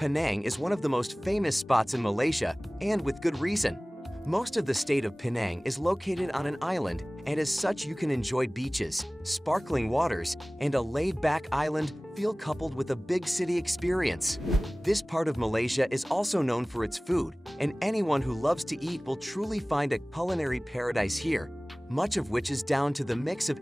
Penang is one of the most famous spots in Malaysia, and with good reason. Most of the state of Penang is located on an island, and as such you can enjoy beaches, sparkling waters, and a laid-back island feel coupled with a big city experience. This part of Malaysia is also known for its food, and anyone who loves to eat will truly find a culinary paradise here, much of which is down to the mix of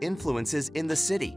influences in the city.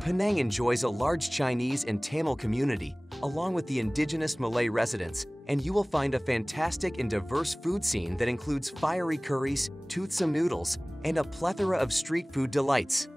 Penang enjoys a large Chinese and Tamil community, along with the indigenous Malay residents, and you will find a fantastic and diverse food scene that includes fiery curries, toothsome noodles, and a plethora of street food delights.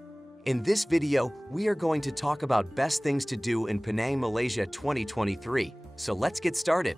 In this video, we are going to talk about best things to do in Penang, Malaysia 2023. So let's get started.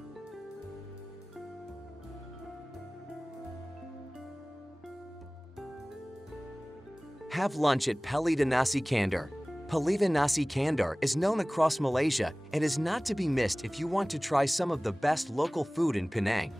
Have lunch at Pelita Nasi Kandar. Pelita Nasi Kandar is known across Malaysia and is not to be missed if you want to try some of the best local food in Penang.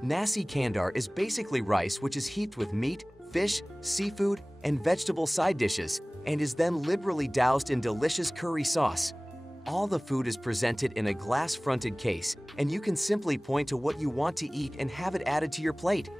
Nasi Kandar is basically rice which is heaped with meat, fish, seafood, and vegetable side dishes, and is then liberally doused in delicious curry sauce. All the food is presented in a glass-fronted case, and you can simply point to what you want to eat and have it added to your plate.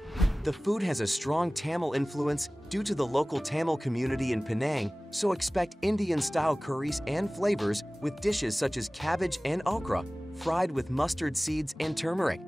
The food has a strong Tamil influence due to the local Tamil community in Penang, so expect Indian-style curries and flavors with dishes such as cabbage and okra, fried with mustard seeds and turmeric.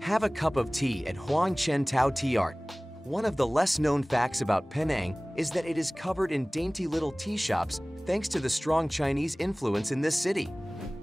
Have a cup of tea at Huang Chen Tao Tea Art. One of the less known facts about Penang is that it is covered in dainty little tea shops thanks to the strong Chinese influence in this city.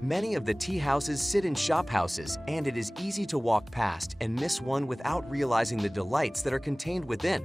Many of the tea houses sit in shop houses, and it is easy to walk past and miss one without realizing the delights that are contained within.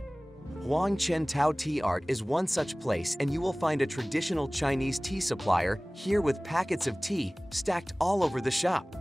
Huang Chen Tao Tea Art is one such place and you will find a traditional Chinese tea supplier here with packets of tea stacked all over the shop.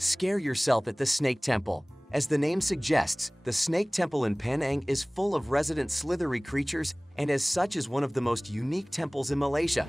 Scare yourself at the Snake Temple. As the name suggests, the Snake Temple in Penang is full of resident slithery creatures and as such is one of the most unique temples in Malaysia.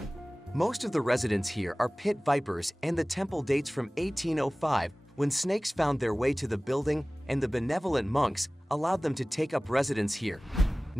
Most of the residents here are pit vipers and the temple dates from 1805 when snakes found their way to the building and the benevolent monks allowed them to take up residence here.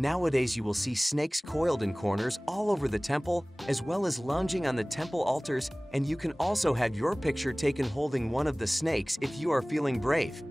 Nowadays you will see snakes coiled in corners all over the temple as well as lounging on the temple altars and you can also have your picture taken holding one of the snakes if you are feeling brave.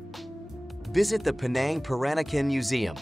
Visit the Penang Peranakan Museum.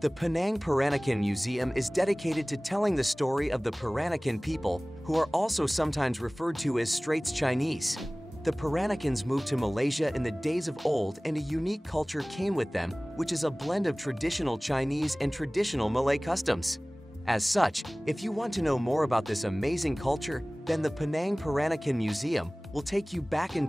The Penang Peranakan Museum is dedicated to telling the story of the Peranakan people who are also sometimes referred to as Straits Chinese. The Peranakans moved to Malaysia in the days of old and a unique culture came with them, which is a blend of traditional Chinese and traditional Malay customs. As such, if you want to know more about this amazing culture, then the Penang Peranakan Museum will take you back in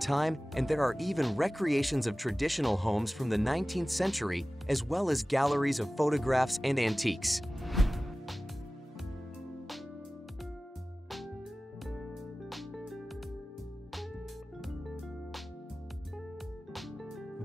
time and there are even recreations of traditional homes from the 19th century as well as galleries of photographs and antiques.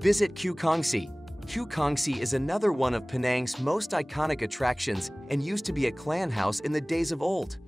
Visit Khoo Kongsi. Is another one of Penang's most iconic attractions and used to be a clan house in the days of old.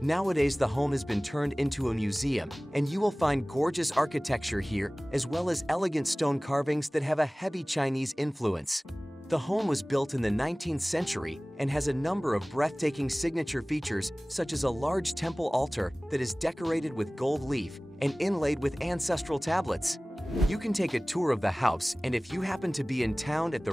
Nowadays, the home has been turned into a museum, and you will find gorgeous architecture here, as well as elegant stone carvings that have a heavy Chinese influence. The home was built in the 19th century and has a number of breathtaking signature features such as a large temple altar that is decorated with gold leaf and inlaid with ancestral tablets. You can take a tour of the house, and if you happen to be in town at the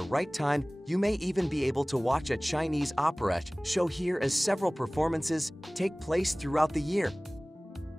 right time, you may even be able to watch a Chinese opera show here as several performances take place throughout the year.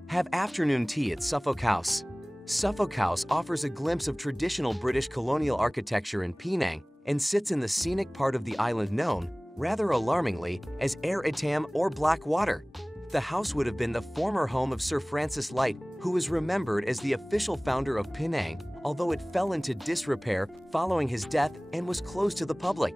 Have afternoon tea at Suffolk House. Suffolk House offers a glimpse of traditional British colonial architecture in Penang and sits in the scenic part of the island known, rather alarmingly, as Air Itam or Black Water. The house would have been the former home of Sir Francis Light, who is remembered as the official founder of Penang, although it fell into disrepair following his death and was closed to the public.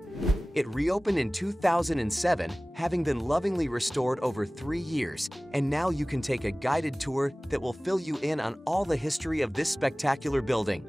It reopened in 2007, having been lovingly restored over three years, and now you can take a guided tour that will fill you in on all the history of this spectacular building.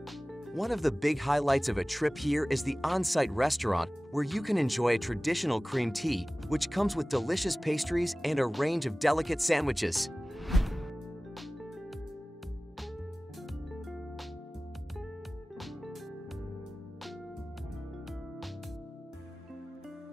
One of the big highlights of a trip here is the on-site restaurant where you can enjoy a traditional cream tea, which comes with delicious pastries and a range of delicate sandwiches.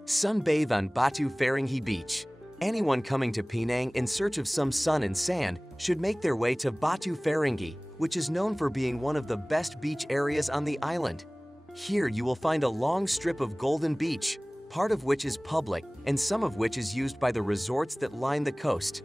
Sunbathe on Batu Ferringhi Beach. Anyone coming to Penang in search of some sun and sand should make their way to Batu Ferringhi, which is known for being one of the best beach areas on the island. Here you will find a long strip of golden beach, part of which is public and some of which is used by the resorts that line the coast.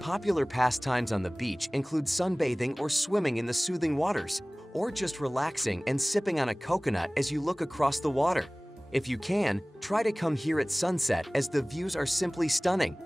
Popular pastimes on the beach include sunbathing or swimming in the soothing waters, or just relaxing and sipping on a coconut as you look across the water. If you can, try to come here at sunset as the views are simply stunning.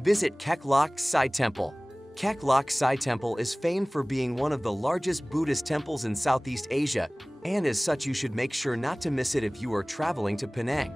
Visit Kek Lok Sai Temple. Kek Lok Sai Temple is famed for being one of the largest Buddhist temples in Southeast Asia, and as such you should make sure not to miss it if you are traveling to Penang.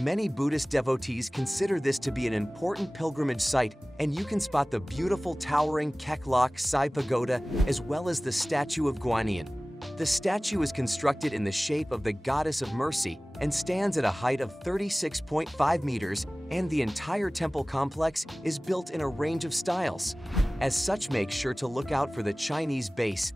Many Buddhist devotees consider this to be an important pilgrimage site, and you can spot the beautiful towering Kek Lok Sai Pagoda as well as the statue of Guanyin. The statue is constructed in the shape of the Goddess of Mercy and stands at a height of 36.5 meters, and the entire temple complex is built in a range of styles. As such, make sure to look out for the Chinese base,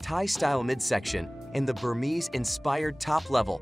Thai-style midsection, and the Burmese-inspired top level.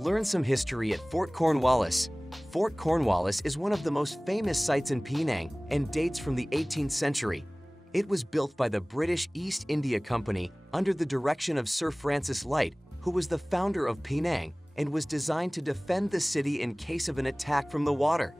Learn some history at Fort Cornwallis. Fort Cornwallis is one of the most famous sites in Penang and dates from the 18th century. It was built by the British East India Company under the direction of Sir Francis Light, who was the founder of Penang and was designed to defend the city in case of an attack from the water.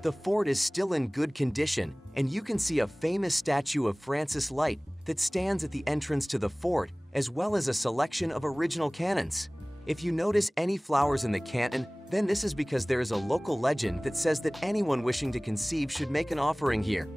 The fort is still in good condition, and you can see a famous statue of Francis Light that stands at the entrance to the fort, as well as a selection of original cannons. If you notice any flowers in the canton, then this is because there is a local legend that says that anyone wishing to conceive should make an offering here.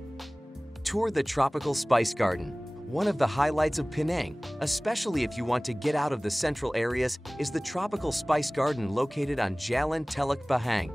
Tour the Tropical Spice Garden. One of the highlights of Penang, especially if you want to get out of the central areas, is the Tropical Spice Garden located on Jalan Teluk Bahang.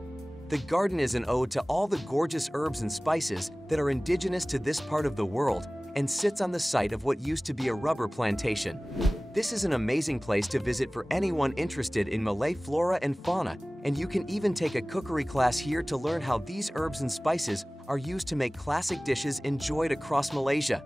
The garden is an ode to all the gorgeous herbs and spices that are indigenous to this part of the world and sits on the site of what used to be a rubber plantation. This is an amazing place to visit for anyone interested in Malay flora and fauna, and you can even take a cookery class here to learn how these herbs and spices are used to make classic dishes enjoyed across Malaysia.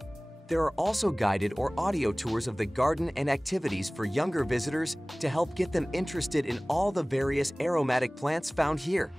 There are also guided or audio tours of the garden and activities for younger visitors to help get them interested in all the various aromatic plants found here.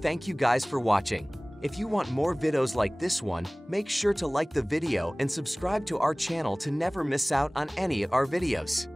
Thank you guys for watching. If you want more videos like this one, make sure to like the video and subscribe to our channel to never miss out on any of our videos.